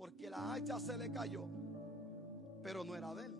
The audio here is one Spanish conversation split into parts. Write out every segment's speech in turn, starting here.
Porque la hacha se le cayó, pero no era de él.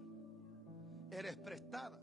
Eres prestada.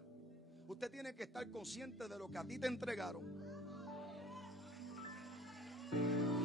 Usted tiene que estar consciente de lo que a ti te entregaron.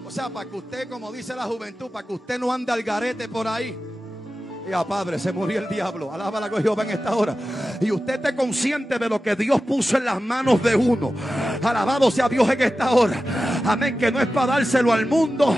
O sea, para que usted, como dice la juventud, para que usted no ande al garete por ahí. Ya, Padre, se murió el diablo. Alaba la Jehová en esta hora. Y usted esté consciente de lo que Dios puso en las manos de uno. Alabado sea Dios en esta hora. Amén. Que no es para dárselo al mundo,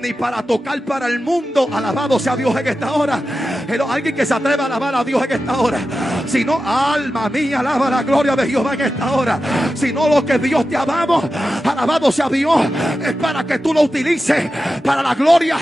ni para tocar para el mundo. Alabado sea Dios en esta hora. Pero alguien que se atreva a alabar a Dios en esta hora. Si no, alma mía, alaba la gloria de Jehová en esta hora. Si no, lo que Dios te dado, alabado sea Dios, es para que tú lo utilices para la gloria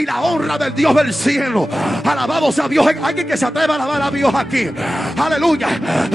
y la honra del Dios del cielo. Alabado sea Dios. Alguien que se atreva a alabar a Dios aquí. Aleluya.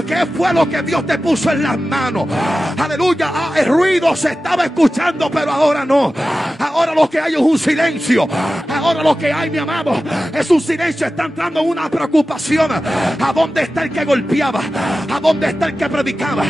¿Qué fue lo que Dios te puso en las manos? Aleluya. Ah, el ruido se estaba escuchando, pero ahora no. Ahora lo que hay es un silencio. Ahora lo que hay, mi amado, es un silencio. Está entrando una preocupación. ¿A dónde está el que golpeaba? ¿A dónde está el que predicaba?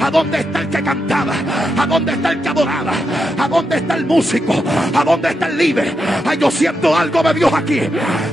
¿A dónde está el que cantaba? ¿A dónde está el que adoraba? ¿A dónde está el músico? ¿A dónde está el líder? Ay, yo siento algo de Dios aquí.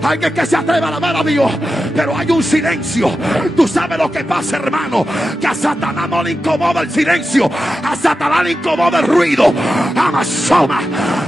Alguien que se atreva a alabar a Dios. Pero hay un silencio. Tú sabes lo que pasa, hermano. Que a Satanás no le incomoda el silencio. A Satanás le incomoda el ruido. Amasoma.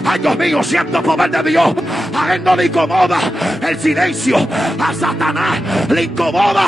Ay, Dios mío, siento poder de Dios. A él no le incomoda el silencio. A Satanás le incomoda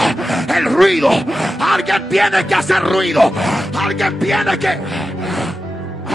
el ruido. Alguien tiene que hacer ruido. Alguien tiene que.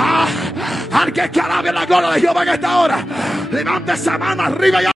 Ah, alguien que alabe la gloria de Jehová en esta hora. Levante esa mano arriba y